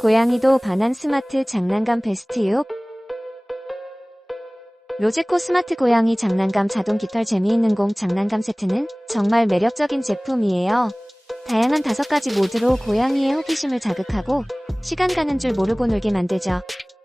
고양이도 반한 스마트 장난감 베스트 6 로제코 스마트 고양이 장난감 자동 깃털 재미있는 공 장난감 세트는 정말 매력적인 제품이에요. 다양한 다섯 가지 모드로 고양이의 호기심을 자극하고 시간 가는 줄 모르고 놀게 만들죠.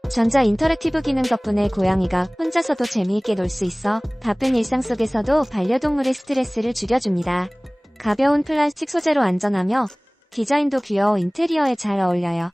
전자 인터랙티브 기능 덕분에 고양이가 혼자서도 재미있게 놀 수 있어 바쁜 일상 속에서도 반려동물의 스트레스를 줄여줍니다. 가벼운 플라스틱 소재로 안전하며 디자인도 귀여워 인테리어에 잘 어울려요.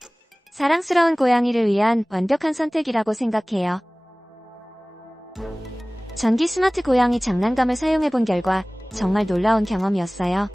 사랑스러운 고양이를 위한 완벽한 선택이라고 생각해요. 전기 스마트 고양이 장난감을 사용해본 결과 정말 놀라운 경험이었어요.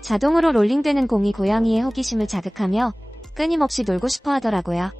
자동으로 롤링되는 공이 고양이의 호기심을 자극하며 끊임없이 놀고 싶어 하더라고요.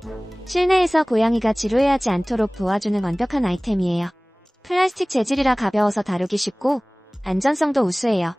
실내에서 고양이가 지루해하지 않도록 도와주는 완벽한 아이템이에요. 플라스틱 재질이라 가벼워서 다루기 쉽고 안전성도 우수해요.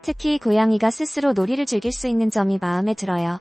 특히 고양이가 스스로 놀이를 즐길 수 있는 점이 마음에 들어요.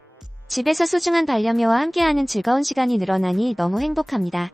집에서 소중한 반려묘와 함께하는 즐거운 시간이 늘어나니 너무 행복합니다.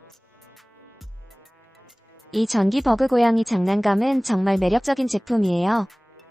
이 전기 버그 고양이 장난감은 정말 매력적인 제품이에요.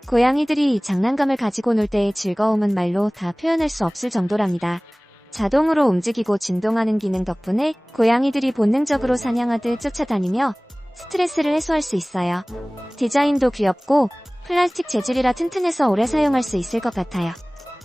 고양이들이 이 장난감을 가지고 놀 때의 즐거움은 말로 다 표현할 수 없을 정도랍니다. 자동으로 움직이고 진동하는 기능 덕분에 고양이들이 본능적으로 사냥하듯 쫓아다니며 스트레스를 해소할 수 있어요. 디자인도 귀엽고 플라스틱 재질이라 튼튼해서 오래 사용할 수 있을 것 같아요.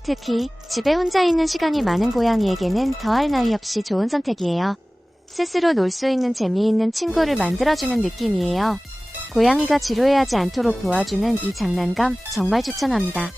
특히 집에 혼자 있는 시간이 많은 고양이에게는 더할 나위 없이 좋은 선택이에요. 스스로 놀 수 있는 재미있는 친구를 만들어주는 느낌이에요. 고양이가 지루해하지 않도록 도와주는 이 장난감 정말 추천합니다.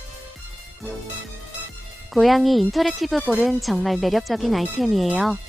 고양이 인터랙티브 볼은 정말 매력적인 아이템이에요.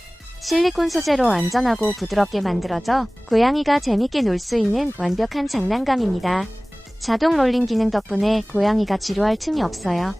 실리콘 소재로 안전하고 부드럽게 만들어져 고양이가 재밌게 놀 수 있는 완벽한 장난감입니다. 자동 롤링 기능 덕분에 고양이가 지루할 틈이 없어요.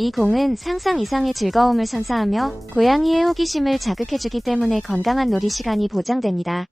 이 공은 상상 이상의 즐거움을 선사하며 고양이의 호기심을 자극해주기 때문에 건강한 놀이 시간이 보장됩니다.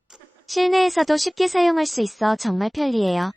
실내에서도 쉽게 사용할 수 있어 정말 편리해요.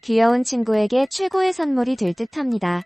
귀여운 친구에게 최고의 선물이 될 듯합니다.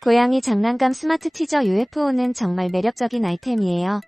고양이 장난감 스마트 티저 UFO는 정말 매력적인 아이템이에요.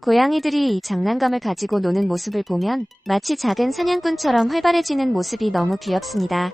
고양이들이 이 장난감을 가지고 노는 모습을 보면 마치 작은 사냥꾼처럼 활발해지는 모습이 너무 귀엽습니다.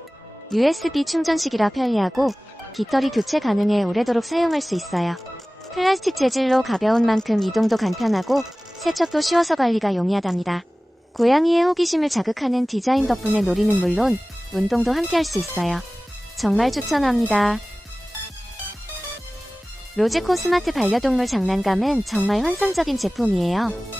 USB 충전식이라 편리하고 깃털이 교체 가능해 오래도록 사용할 수 있어요. 플라스틱 재질로 가벼운 만큼 이동도 간편하고 세척도 쉬워서 관리가 용이하답니다. 고양이의 호기심을 자극하는 디자인 덕분에 놀이는 물론 운동도 함께 할 수 있어요. 정말 추천합니다. 로제코 스마트 반려동물 장난감은 정말 환상적인 제품이에요.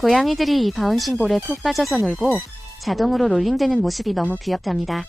고양이들이 이 바운싱볼에 푹 빠져서 놀고 자동으로 롤링되는 모습이 너무 귀엽답니다.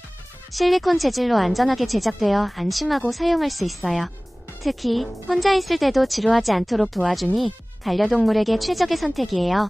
실리콘 재질로 안전하게 제작되어 안심하고 사용할 수 있어요. 특히 혼자 있을 때도 지루하지 않도록 도와주니 반려동물에게 최적의 선택이에요.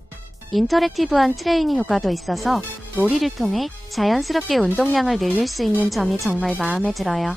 인터랙티브한 트레이닝 효과도 있어서 놀이를 통해 자연스럽게 운동량을 늘릴 수 있는 점이 정말 마음에 들어요.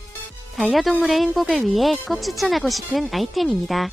반려동물의 행복을 위해 꼭 추천하고 싶은 아이템입니다.